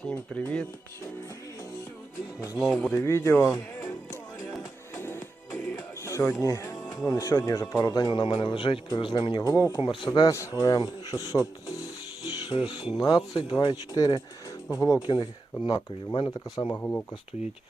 Всім привіт! Знову буде відео. Сьогодні, ну не сьогодні, вже пару днів вона в мене лежить. Привезли мені головку Mercedes OM 616 2.4. Ну, головки у них однакові. У мене така сама головка стоїть.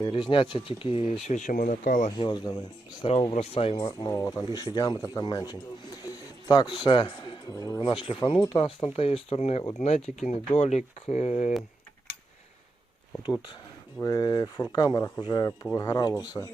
Різняться тільки свічами накала гніздами. Старого образця і мого, там більший діаметр, там менший. Так, все. Вона шліфанута з тамтеї сторони, одне тільки недолік. е, Отут в фуркамерах вже повигорало все.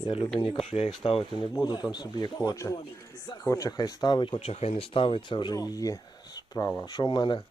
Я людині кажу, що я їх ставити не буду, там собі як хоче. Хоче хай ставить, хоче хай не ставить, це вже її справа. Що в мене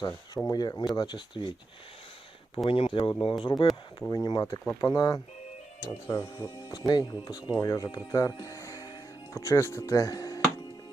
це? Що моє моя задача стоїть? Повинні я одного зробив, повинні мати клапана. Це випускний, випускного я вже притер. Почистити,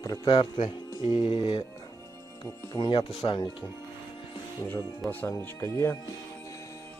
притерти і поміняти сальники. Вже два сальничка є.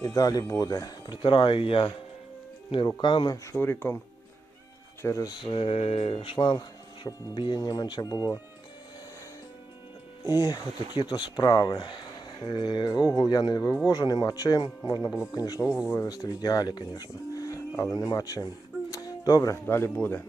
І далі буде. Притираю я не руками, шуриком через е, шланг, щоб біяння менше було. І отакі то справи. Е, Угол я не вивожу, нема чим. Можна було б, звісно, угол вивезти в ідеалі, звісно. Але нема чим. Добре, далі буде.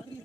arriba.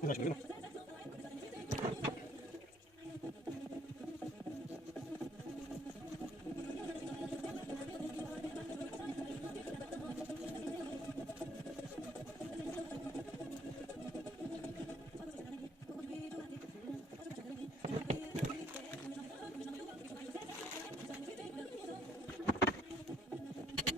你买什么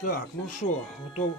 Так, ну що, готов,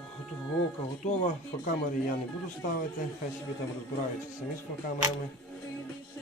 головка готова. Фокамери я не буду ставити. Хай собі там розбираються самі з фокамерами.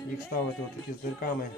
Їх ставити отакі з дирками.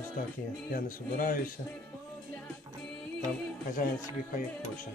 Ось так є. Я не собираюся. Там хазяїн собі хай хоче.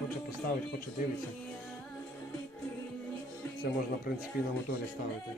Хоче поставити, хоче дивиться. Це можна в принципі і на моторі ставити.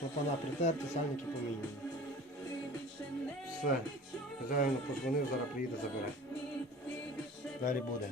Клапана притерти, сальники поміняні. Все. Хазяїну позвонив, зараз приїде забере. Далі буде.